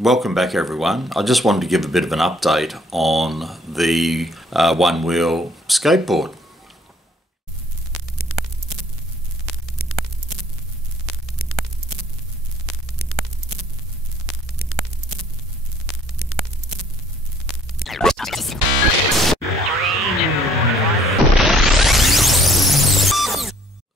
Welcome back everyone. I just wanted to give a bit of an update on the uh, one wheel skateboard.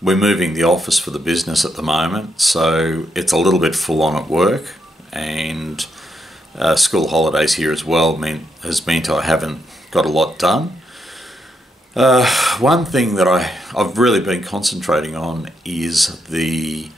We're moving the office for the business at the moment, so it's a little bit full on at work and uh, school holidays here as well mean, has meant I haven't got a lot done. Uh, one thing that I, I've really been concentrating on is the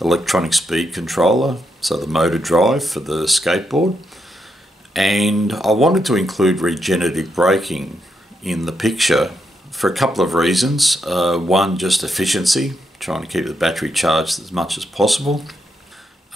electronic speed controller, so the motor drive for the skateboard. And I wanted to include regenerative braking in the picture for a couple of reasons. Uh, one, just efficiency, trying to keep the battery charged as much as possible.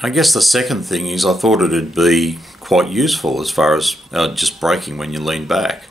I guess the second thing is I thought it'd be quite useful as far as uh, just braking when you lean back.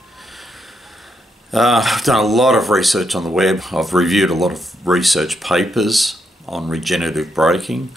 Uh, I've done a lot of research on the web. I've reviewed a lot of research papers on regenerative braking.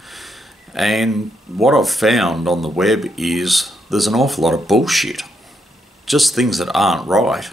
And what I've found on the web is there's an awful lot of bullshit. Just things that aren't right.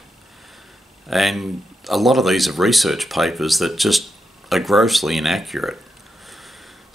And a lot of these are research papers that just are grossly inaccurate.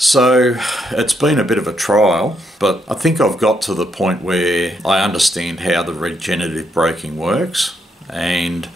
So it's been a bit of a trial, but I think I've got to the point where I understand how the regenerative braking works and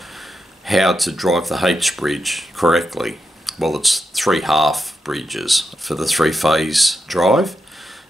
how to drive the H bridge correctly. Well, it's three half bridges for the three phase drive.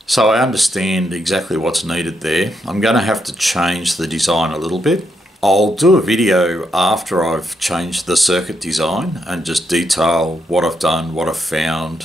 So I understand exactly what's needed there. I'm going to have to change the design a little bit. I'll do a video after I've changed the circuit design and just detail what I've done, what I've found,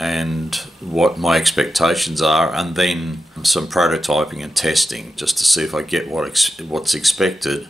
and what my expectations are, and then some prototyping and testing just to see if I get what ex- what's expected.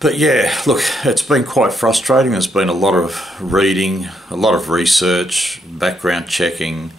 But yeah, look, it's been quite frustrating. There's been a lot of reading, a lot of research, background checking,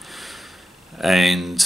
and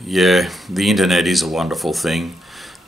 yeah, the internet is a wonderful thing,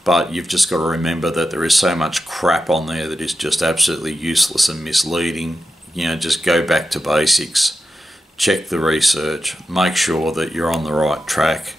but you've just got to remember that there is so much crap on there that is just absolutely useless and misleading. You know, just go back to basics check the research, make sure that you're on the right track.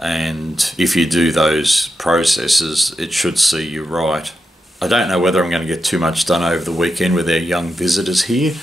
And if you do those processes, it should see you right. I don't know whether I'm going to get too much done over the weekend with our young visitors here.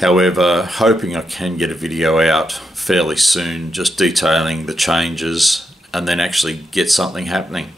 However, hoping I can get a video out fairly soon, just detailing the changes and then actually get something happening.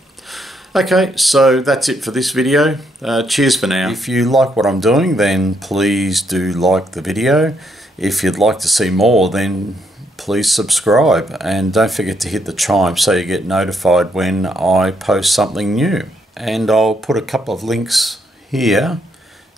Okay, so that's it for this video. Uh, cheers for now. If you like what I'm doing, then please do like the video. If you'd like to see more, then please subscribe and don't forget to hit the chime so you get notified when I post something new. And I'll put a couple of links here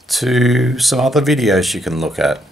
to some other videos you can look at.